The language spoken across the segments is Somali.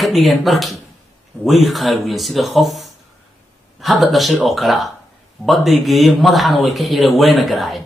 Ka dhigeen dharkii way qaawiyeen sida qof hadda dhashay oo kale ah. Badday geeyeen madaxana way ka xireen wayna garaaceen.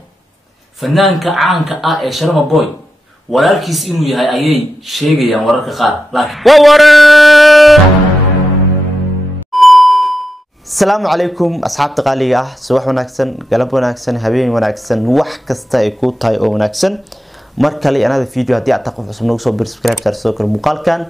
Fanaanka caanka ah ee sharma boy walaalkiis inuu yahay ayay sheegayaan wararka qaar. Laakiin asalaamu calaykum asxaabta qaaliga ah subax wanaagsan galab wanaagsan habeen wanaagsan wax kasta ay kuu tahay oo wanaagsan mar kale anada video haddii aad tahay qof cusub nagu soo bir subscribe tar sidoo kale muuqaalkan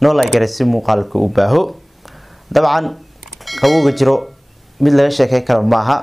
noo like garay si muuqaalka u baaho. Dabcan qabowga jiro mid laga sheekey karo maaha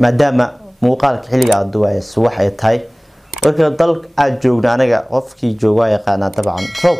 maadaama muuqaalka xilliga aad duwaaya subax ay tahay. Marka dal aada joogno anaga qofkii jooga waa yaqaanaa dabcan roob.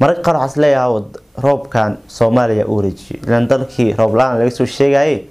Mararka qaar waxaas leeyahay roobkan soomaaliya u wareejiyo ilan dalkii roob la'aan laga soo sheegaye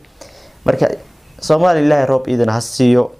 marka soomaaliya ilaahay roob iidan ha siiyo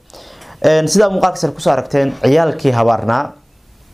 sidaa muuqaalka sare ku soo aragteen ciyaalkii habaarnaa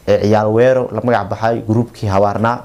ee ciyaal weero la magac baxay gruubkii habaarnaa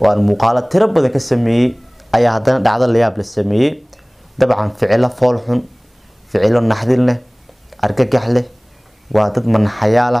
oo muuqaalo tiro badan ka sameeyey ayaa haddana dhacdo layaab la sameeyey. Dabcan ficilo fool xun ficilo naxdin leh argagax leh waa dad manaxayaala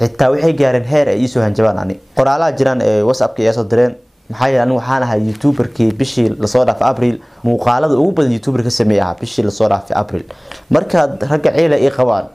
xitaa waxay gaareen heer ay iisoo hanjabaan ani qoraalaha jiraan ee whatsappka iga soo direen maxaa yeele ani waxaan ahaa youtuberkii bishii la soo dhaafay abril. Muuqaalada ugu badan youtuber ka sameeyay ahaa bishii la soo dhaafay abril. Markaad ragga ciila ii qabaan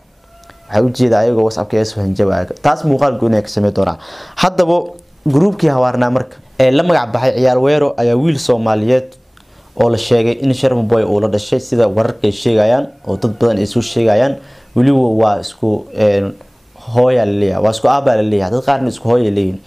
waxaa ujeeda ayagoo whatsappka iga soo hanjabaya taas muuqaal gooni ka samey doonaa haddaba gruubkii hawaarnaa marka ee la magac baxay ciyaal weero ayaa wiil soomaaliyeed oo la sheegay in sharma boy uu la dhashay sida wararka ay sheegayaan oo dad badan ay soo sheegayaan. Weliba waa isku hooyaa la leeyahay waa isku aabaa la leeyahay dad qaarna isku hooya leeyihiin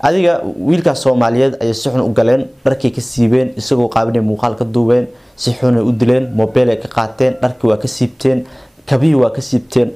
adiga wiilkaas soomaaliyeed ayay si xun u galeen dharkay ka siibeen isagoo qaabinay muuqaal ka duubeen si xunay u dileen mobile ay ka qaateen dharkii waa ka siibteen kabihii waa ka siibteen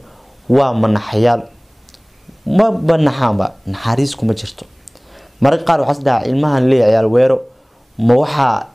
waa manaxayaal. Ma banaxaanba naxariis kuma jirto. Mararka qaar waxaas dhahaa ilmahan leeyahay ciyaal weero ma waxaa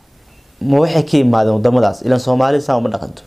ma waxay ka imaadeen wadamadaas? Ilan soomaali saa uma dhaqanto.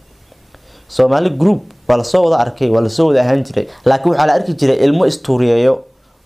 Soomaali group waa la soo wada arkay waa la soo wada ahaan jiray laakiin waxaa la arki jiray ilmo istuuriyeeyo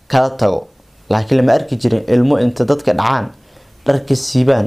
kala tago laakiin lama arki jirin ilmo inta dadka dhacaan dharka siibaan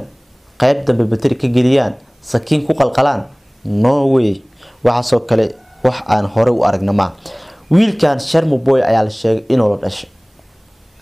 qeyb dambe bateri ka geliyaan sakiin ku qalqalaan. No way. Waxaasoo kale wax aan horey u aragna wiilkan sharma boy ayaa la sheegay inuu la dhashay.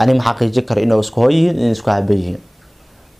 Ani ma xaqiiji karo inuu isku hooy yihiin in isku yihiin.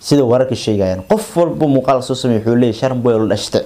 Sida wararka sheegayaan qof walba muuqaal soo sameey wuxuu leeyahay sharma boy la dhashtay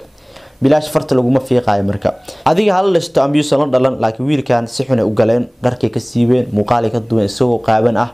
bilaash farta laguma fiiqaayo marka. Adiga hala dhashto ambiyuusan la dhalan laakiin wiilkan si xunay u galeen dharkay ka siibeen muuqaalay ka duwan isagoo qaaban ah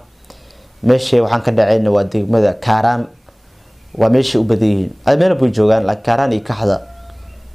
meesha waxaan ka dhaceyna waa degmada kaaraan. Waa meeshay u badan yihiin meel bay joogaan laakiin kaaraan iyo kaxda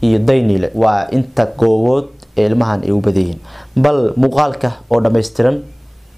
iyo daynile waa inta goobood ee ilmahan ay u badan yihiin bal muuqaalka oo dhammaystiran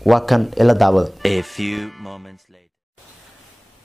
waa kan ila daawada. A few moments later.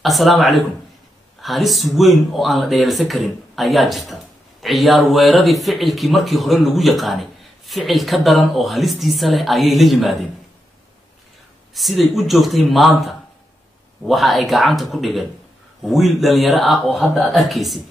assalaamu calaykum. Halis weyn oo aan la dheyeelsan karin ayaa jirta. Ciyaar weeradii ficilkii markii hore lagu yaqaanay ficil ka daran oo halistiisa leh ayay la yimaadeen siday u joogtay maanta waxa ay gacanta ku dhigeen wiil dhalinyaro ah oo hadda aad arkaysid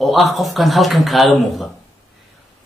oo ah qofkan halkan kaaga muuqda.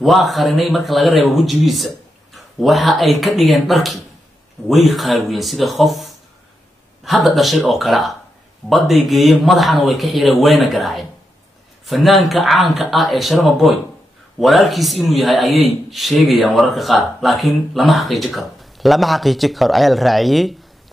Waa qarinay marka laga reebo wejigiisa. Waxa ay ka dhigeen dharkii way qaawiyeen sida qof hadda dhashay oo kale ah. Badday geeyeen madaxana way ka xireen wayna garaaceen. Fanaanka caanka ah ee sharma boy walaalkiis inuu yahay ayay sheegayaan wararka qaar laakiin lama xaqiiji karo lama xaqiiji karo ayaa la raaciyey.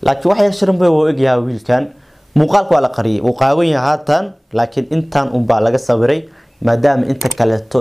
Laakiin waxyar sharma boy waa egyahay wiilkan. Muuqaalka waa la qariyay wuu qaawan yahay haatan laakiin intaan unbaa laga sawiray maadaama inta kaleeto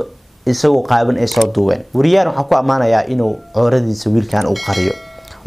isagoo qaaban ay soo duubeen wariyaan waxaan ku ammaanayaa inuu cooradiisa wiilkan uu qariyo.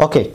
Okay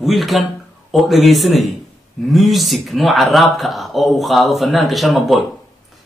wiilkan oo dhagaysanayay music nooca raabka ah oo uu qaado fanaanka sharma boy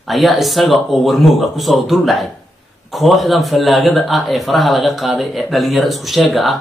ayaa isaga oo warmooga ku soo dul dhacay. Kooxdan fallaagada ah ee faraha laga qaaday ee dhalinyaro isku sheega ah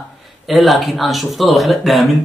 ee laakiin aan shuftada waxba dhaamin.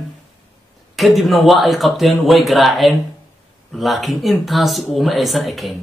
Kadibna waa ay qabteen way garaaceen laakiin intaasi uuma aysan ekayn.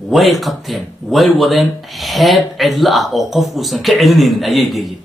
Way qabteen way wadeen xeeb cidlo ah oo qof uusan ka celinaynin ayay geeyeen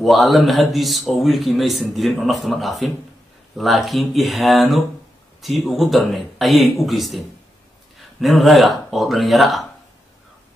waa alla mahadiis oo wiilkii maysan dilin oo nafta ma dhaafin laakiin ihaano tii ugu darneed ayay u geysteen. Nin raga oo dhalinyaro ah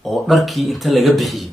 oo dharkii inta laga bixiyey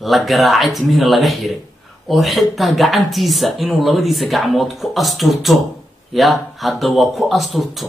la garaacay timihina laga xiray oo xitaa gacantiisa inuu labadiisa gacmood ku asturto ya hadda waa ku asturto.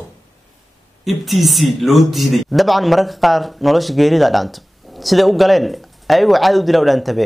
Ibtiisii loo diiday. Dabcan mararka qaar nolosha geerida dhaanto. Siday u galeen ayagoo caadi u dila u dhaantabe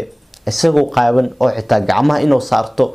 isagoo qaaban oo xitaa gacmaha inuu saarto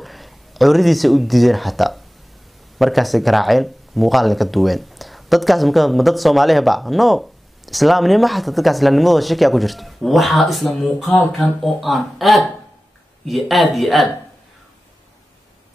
cowradiisa u diideen xataa markaasay garaaceen muuqaalna ka duween. Dadkaas ma dad soomaaliya ba? No islaamnimo xataa dadkaas islaamnimadooda shakiya ku jirto. Waxaa isla muuqaalkan oo aan aad iyo aad iyo aad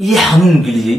ii xanuun geliyey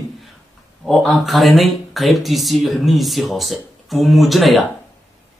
oo aan qarinay qaybtiisii iyo xubnihiisii hoose. Uu muujinayaa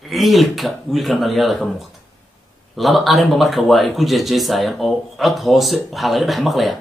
ciilka wiilkan dhalinyarada ka muuqata. Laba arrinba marka waa ay ku jeesjeesayaan oo cod hoose waxaa laga dhex maqlayaa.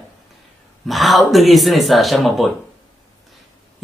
Maxaa u dhagaysanaysaa sharma boy?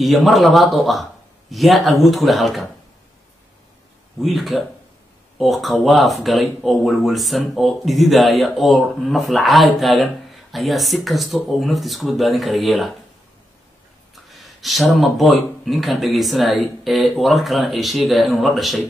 Iyo mar labaad oo ah yaa awood ku leh halkan. Wiilka oo qawaaf galay oo walwalsan oo dhididaya oo naflacaari taagan ayaa si kasta oo uu naftiis ku badbaadin kara yeela. Sharma boy ninkan dhagaysanayay ee warar kalena ay sheegaya inuu la dhashay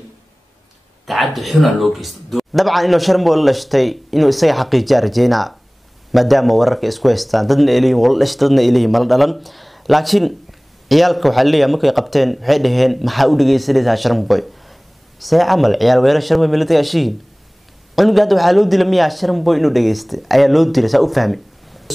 tacaddi xuna loo geystay. Dabcan inuu sharmo la dhashtay inuu isaga xaqiijiya rajeynaa maadaama wararka isku haystaan. Dadna ay leeyihiin wala dadna ay leeyihiin mala dhalan. Laakiin ciyaalka waxaa leeyahay markay qabteen waxay dhaheen maxaa u dhagaysanaysaa sharma see camal ciyaal weera sharma boy milada ashiin cunuga waxaa loo dila miyaa sharma inuu dhageystay ayaa loo dilay saa u fahmi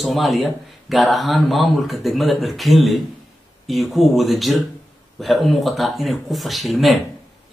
soomaaliya gaar ahaan maamulka degmada dharkeenley iyo kuwa wadajir waxay u muuqataa inay ku fashilmeen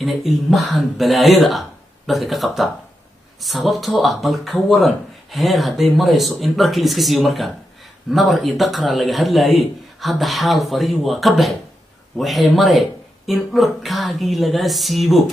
inay ilmahan balaayada ah dadka ka qabtaan. Sababtoo ah bal ka waran heer hadday marayso in dharkii la iska siiyo markaan. Nabar iyo daqraa laga hadlaaye hadda xaal farihii waa ka baxay. Waxay mareen in dharkaagii lagaa siibo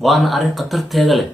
waana arrin khatarteeda leh.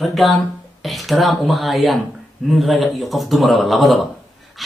Raggan ixtiraam uma hayaan nin raga iyo qof dumaraba labadaba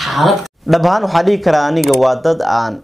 xaalad. Dhab ahaan waxaa dhihi karaa aniga waa dad aan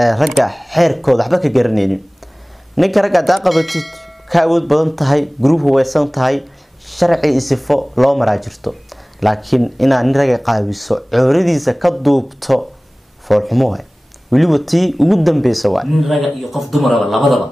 eh, ragga xeerkooda waxba ka garanaynin. Ninka ragga haddaa qabatid ka awood badan tahay gruub hubaysan tahay sharci iyo sifo loo maraa jirto laakiin inaad nin ragga qaabiso cooradiisa ka duubto foolxumo waay. Weliba tii ugu dambeysa waay. Nin raga iyo qof dumaraba labadaba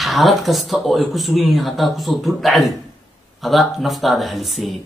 xaalad kasta oo ay ku sugan yihiin haddaad ku soo dul dhacdid adaa naftaada haliseeyey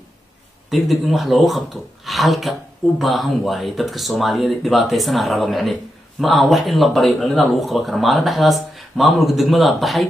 deg deg in wax loogu qabto xalka u baahan waaye dadka soomaaliyeed ee dhibaataysanaa raba micneed ma aha wax in la baryo dhalidaa lagu qaban kara maalin dhexdaas maamulka degmadaa baxay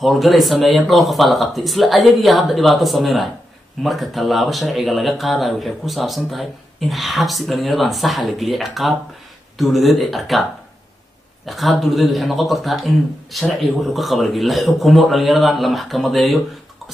howlgalay sameeyeen dhowr qofaa la qabtay. Isla ayagiya hadda dhibaato sameynaya marka tallaabo sharciga laga qaadayo waxay ku saabsan tahay in xabsi dhalinyaradan saxa la geliyo ciqaab dowladeed ay arkaan. Ciqaab dowladeed waxay noqon kartaa in sharciga wuxuu ka qabalgeliyo la xukumo dhalinyaradan la maxkamadeeyo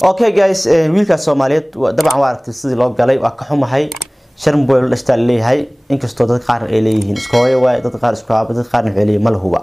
okay guys eh, wiilkaas soomaaliyeed dabcan waa aragtay sidii loo galay waa ka xumahay sharm boy la dhashtaa la leeyahay inkastoo dad qaar ay leeyihiin hooyo waay dad qaar isku aaba dad qaarna waxay leeyihiin ma lahuba.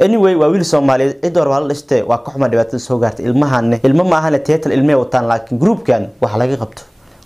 Anyway waa wiil soomaaliyeed cid hore waa la dhashtee waa ka xumaa dhibaatada soo gaartay ilmahan ilmo ma ahane teetal ilmay wataan laakiin groupkan wax laga qabto.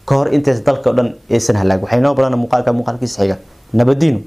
Ka hor intays dalka oo dhan aysan halaag. Waxay noo badan muuqaalka muuqaalkiisa xiga. Nabadiino